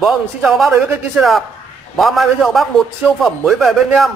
Vâng, xin chào các bác đến với kênh Kia xe đạp Và hôm nay giới thiệu bác một siêu phẩm mới về bên em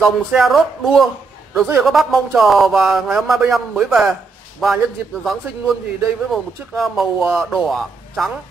Dòng xe rốt đua Được rất nhiều các bác mong chờ và ngày hôm nay bên em mới về. Và nhân dịp Giáng sinh luôn thì đây với một chiếc ờ, màu ờ, đỏ trắng.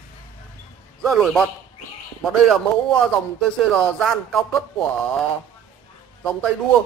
Rất là nổi bật. Và đây là mẫu ờ, dòng TCL gian cao cấp của dòng tay đua.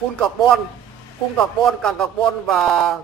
Full carbon khung carbon, càng carbon và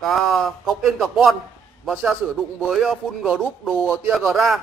cả cọc in carbon và xe sử dụng với ờ, full group đồ Tiagra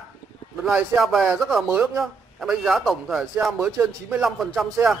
lần này xe về rất là mới nhá. Em đánh giá tổng thể xe mới trên 95% xe.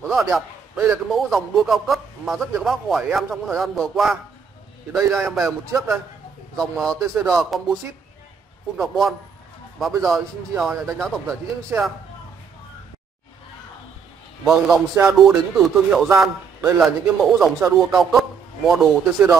Và rất là đẹp. Đây là cái mẫu dòng đua cao cấp mà rất nhiều các bác hỏi em trong thời gian vừa qua. Thì đây là em về một chiếc đây. Dòng ờ, TCR Composite full carbon và bây giờ xin chào ờ, đánh giá tổng thể chiếc xe. Vâng, dòng xe đua đến từ thương hiệu Gian. Đây là những cái mẫu dòng xe đua cao cấp model TCR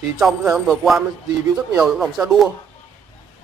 thì trong thời gian vừa qua mới review rất nhiều những dòng xe đua.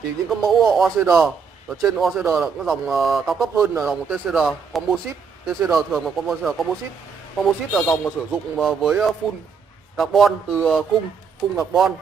Thì những cái mẫu OCD ở trên OCD là cái dòng uh, cao cấp hơn là dòng TCR Composite TCR thường là Composite Composite Composite là dòng sử dụng uh, với ờ, full carbon từ uh, khung khung carbon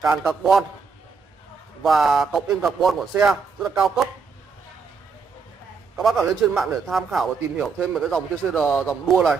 càn carbon và cộng in carbon của xe rất là cao cấp. Các bác có lên trên mạng để tham khảo và tìm hiểu thêm về cái dòng TCR dòng đua này.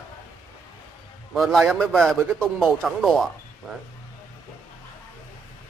Và này em mới về với cái tông màu trắng đỏ. Đấy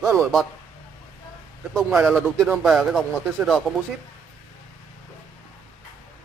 rất là nổi bật. Cái tông này là lần đầu tiên em về cái dòng TCR Composite.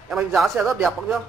Em đánh giá xe rất đẹp bác nhá.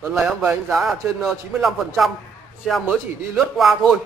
Lần này em về đánh giá là trên ờ, 95% xe mới chỉ đi lướt qua thôi.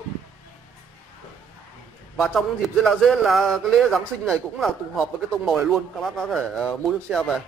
Và trong dịp rất là dễ là cái lễ Giáng sinh này cũng là trùng hợp với cái tông màu này luôn. Các bác có thể uh, mua chiếc xe về.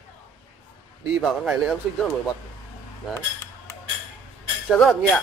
Đi vào các ngày lễ Giáng sinh rất là nổi bật. Đấy. Xe rất là nhẹ.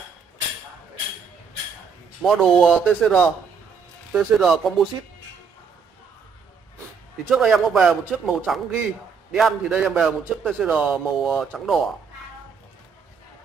Model ờ, TCR TCR Composite thì trước đây em có về một chiếc màu trắng ghi. Đen thì đây em về một chiếc TCR màu ờ, trắng đỏ.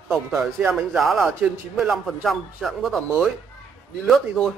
Tổng thể xe em đánh giá là trên 95% sẽ cũng rất là mới. Đi lướt thì thôi.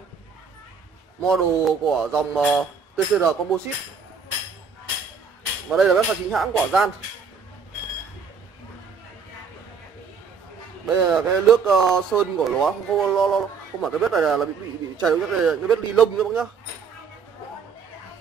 Model của dòng ờ, TCR Composite và đây là bếp pha chính hãng của Gian. Đây là cái nước uh, ờ, sơn của nó. Không không, không, không phải cái bếp này là, là bị bị bị chảy cái bếp đi lông nữa bác nhá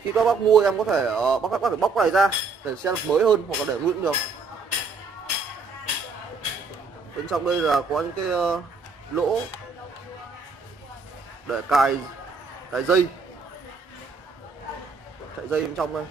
khi các bác mua em có thể uh, bác các bác phải bóc này ra để xem mới hơn hoặc là để nguyên được. Bên trong đây là có những cái uh, lỗ để cài cài dây. Chạy dây bên trong đây.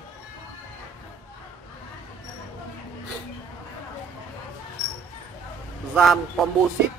Gian composite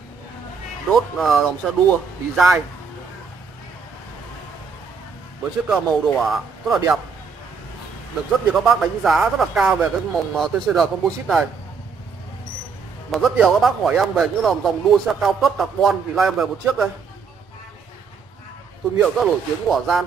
đốt uh, dòng xe đua design với chiếc màu đỏ à, rất là đẹp. Được rất nhiều các bác đánh giá rất là cao về cái màu TCR Composite này. Mà rất nhiều các bác hỏi em về những dòng dòng đua xe cao cấp carbon thì lai em về một chiếc đây. Thương hiệu rất nổi tiếng của Gian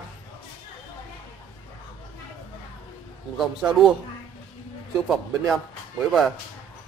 một dòng xe đua siêu phẩm bên em mới về,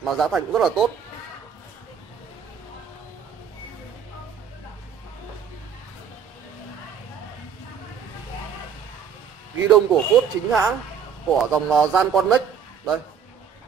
mà giá thành cũng rất là tốt. Ghi đông của cốt chính hãng của dòng uh, gian connect đây.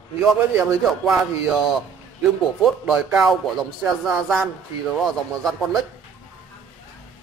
Như các bác em giới thiệu qua thì uh, ghi đông của phốt đời cao của dòng xe gian thì đó là dòng uh, gian connect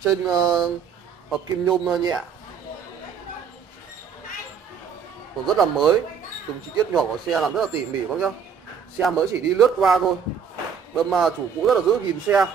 trên uh, hợp kim nhôm nhẹ. Còn rất là mới. Từng chi tiết nhỏ của xe làm rất là tỉ mỉ bác nhá. Xe mới chỉ đi lướt qua thôi. Đâm mà chủ cũ rất là giữ gìn xe.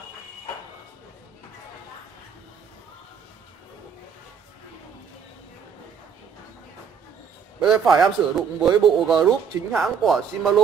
Bên đây phải em sử dụng với bộ group chính hãng của Shimano.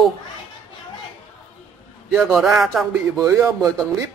Tiagra trang bị với ờ, 10 tầng lip.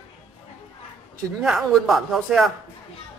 Chính hãng nguyên bản theo xe.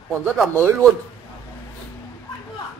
Còn rất là mới luôn.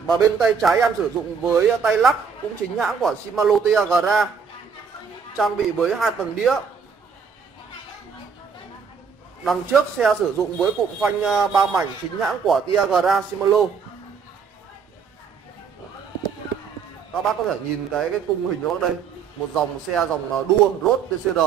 Và bên tay trái em sử dụng với tay lắc Cũng chính hãng của Shimano Tiagra Trang bị với hai tầng đĩa. Đằng trước xe sử dụng với cụm phanh ờ, ba mảnh chính hãng của Tiagra Shimano. Các bác có thể nhìn cái cái khung hình đó đây. Một dòng xe, dòng à, đua road TCR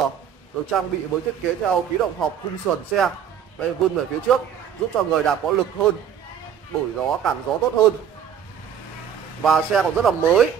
được trang bị với thiết kế theo khí động học khung sườn xe. Đây, vươn về phía trước, giúp cho người đạp có lực hơn, đổi gió cản gió tốt hơn. Và xe còn rất là mới.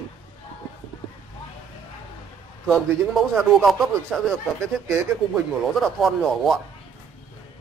Thường thì những mẫu xe đua cao cấp được sẽ được cái thiết kế cái khung hình của nó rất là thon nhỏ gọn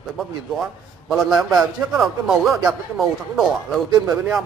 đây, bác nhìn rõ. Và lần này em về chiếc rất là, cái màu rất là đẹp, cái màu trắng đỏ là đầu tiên về bên em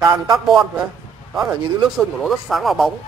càng carbon đấy đó là nhìn cái nước sơn của nó rất sáng và bóng.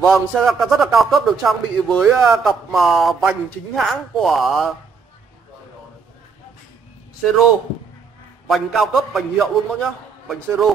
Vâng, xe rất là cao cấp được trang bị với ờ, cặp mà vành chính hãng của Cero. Vành cao cấp, vành hiệu luôn đó nhá. Vành Cero.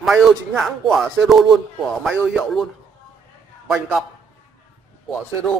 Mayer chính hãng của Cero luôn, của Mayer hiệu luôn. Vành cặp của Cero.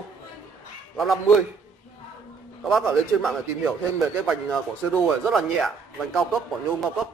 550 các bác ở lên trên mạng để tìm hiểu thêm về cái vành à, của Seru này rất là nhẹ Vành cao cấp của nhôm cao cấp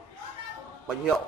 Vành hiệu.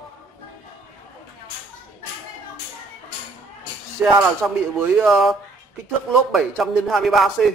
Xe là trang bị với uh, kích thước lốp 700 x 23C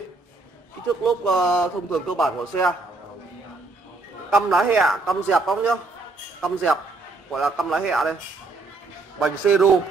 Kích thước lốp uh, thông thường cơ bản của xe. Căm lá hẹ, căm dẹp không nhá Căm dẹp, gọi là căm lá hẹ đây. Vành Seru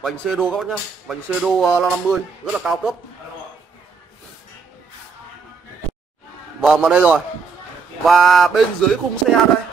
vành Seru các bác nhá vành Seru uh, 50, rất là cao cấp. Vâng vào đây rồi. Và bên dưới khung xe đây.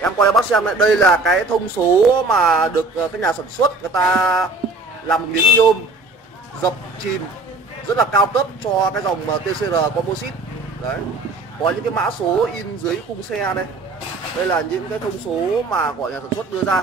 Em quay bác xem này. Đây là cái thông số mà được ờ, cái nhà sản xuất người ta làm miếng nhôm dập chìm rất là cao cấp cho cái dòng ờ, TCR Composite. Đấy. Có những cái mã số in dưới khung xe đây. Đây là những cái thông số mà của nhà sản xuất đưa ra.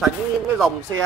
Tránh những cái dòng xe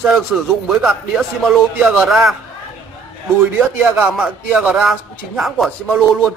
xe được sử dụng với gạt đĩa Shimano Tiagra. Đùi đĩa tia gà mạng tia gara chính hãng của Shimano luôn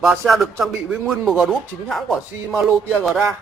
và xe được trang bị với nguyên một group chính hãng của Shimano Tiagra.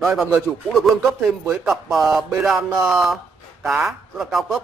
Đây và người chủ cũng được nâng cấp thêm với cặp à, uh, bê đan uh, à, cá rất là cao cấp.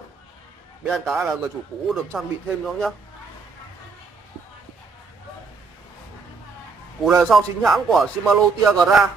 Bê đan cá là người chủ cũ được trang bị thêm đó nhá. Củ đề sau chính hãng của Shimano Tiagra gara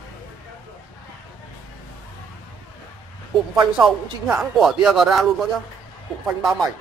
cụm phanh sau cũng chính hãng của Tiagra luôn đó nhá. Cụm phanh ba mảnh.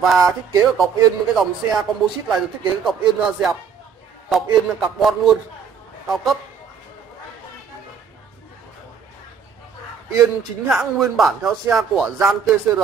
Và thiết kế của cọc yên, cái dòng xe composite này được thiết kế cái cọc yên uh, dẹp. Cọc yên carbon luôn, cao cấp. Yên chính hãng nguyên bản theo xe của gian TCR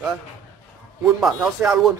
đây, nguyên bản theo xe luôn.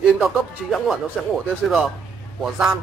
Yên cao cấp chính hãng nguyên bản theo xe của TCR của gian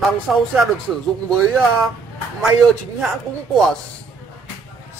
đằng sau xe được sử dụng với uh, Mayer chính hãng cũng của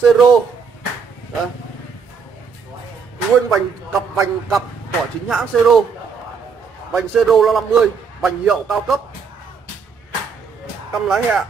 Cero. Đây. Nguyên vành cặp vành cặp của chính hãng Cero. Vành Cero là 50 Vành hiệu cao cấp. Căm lái hẹ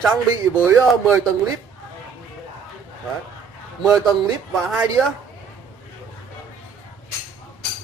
Trang bị với ờ, 10 tầng lip Đấy. 10 tầng lip và hai đĩa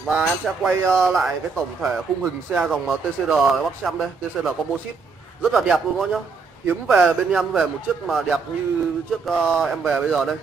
và em sẽ quay ờ, lại cái tổng thể khung hình xe dòng ờ, TCR bác xem đây TCR Composite rất là đẹp luôn đó nhá. Hiếm về bên em về một chiếc mà đẹp như chiếc ờ, em về bây giờ đây.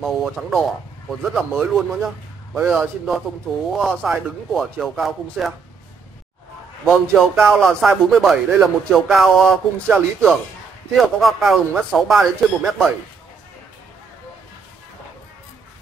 Màu trắng đỏ còn rất là mới luôn đó nhá. Bây giờ xin đo thông số size đứng của chiều cao khung xe. Vâng, chiều cao là size 47 Đây là một chiều cao khung xe lý tưởng. Thiết hợp có cao 1m63 đến trên 1m7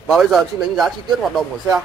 Và bây giờ xin đánh giá chi tiết hoạt động của xe.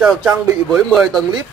Được trang bị với 10 tầng lip.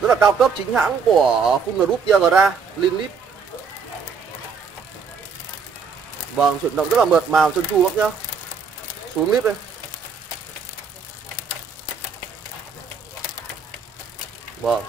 Rất là cao cấp chính hãng của Full Group Tiagra Lin Lip. Vâng, chuyển động rất là mượt mà chân chu lắm nhá. Xuống lip đây. Vâng.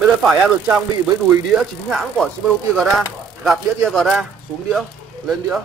Bên đây phải em được trang bị với đùi đĩa chính hãng của Shimano Tiagra Gạt đĩa Tiagra, xuống đĩa, lên đĩa.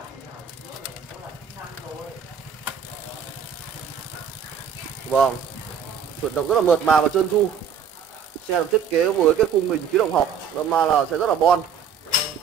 Vâng. Chuyển động rất là mượt mà và trơn tru xe được thiết kế với cái khung hình khí động học, mà là sẽ rất là bon,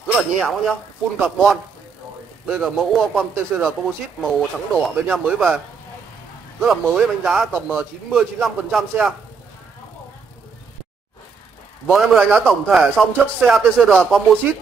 rất là nhẹ các nhá, full carbon. Đây là mẫu con TCR Composite màu trắng đỏ bên em mới về. Rất là mới, đánh giá tầm ờ, 90 95 phần trăm xe. Vâng em vừa đánh giá tổng thể xong chiếc xe TCR Composite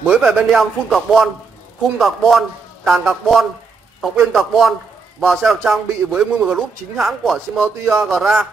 mới về bên em full carbon, khung carbon càng carbon, cọc yên carbon và xe được trang bị với nguyên một group chính hãng của Shimano ờ, Gra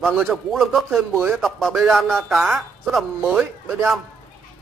và người chồng cũ nâng cấp thêm với cặp ờ, bê ờ, cá rất là mới bên em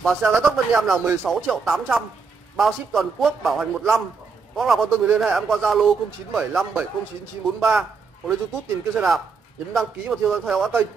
và xe giá tốc bên em là 16 triệu 800 bao ship toàn quốc, bảo hành một năm. Có là con tâm thì liên hệ em qua zalo 0975 709 943 hoặc lên youtube tìm kiếm xe đạp, nhấn đăng ký và theo theo các kênh.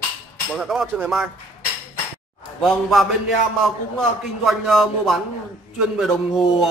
Và hẹn các bạn trường ngày mai. Vâng và bên em cũng kinh doanh mua bán chuyên về đồng hồ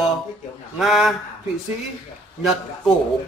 nga, thụy sĩ nhật cổ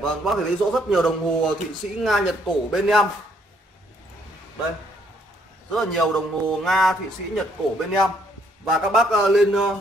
Vâng, bác phải thấy rõ rất nhiều đồng hồ Thụy Sĩ Nga Nhật cổ bên em. Đây. Rất là nhiều đồng hồ Nga Thụy Sĩ Nhật cổ bên em. Và các bác ờ, lên ờ,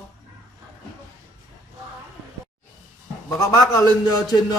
và các bác ờ, lên trên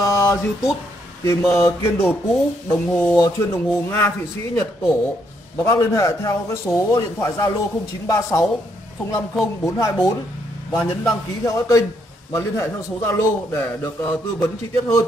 YouTube tìm kiên đồ cũ đồng hồ chuyên đồng hồ Nga Thụy Sĩ Nhật cổ và các liên hệ theo cái số điện thoại Zalo 0936 050 424 và nhấn đăng ký theo cái kênh mà liên hệ theo số Zalo để được uh, tư vấn chi tiết hơn.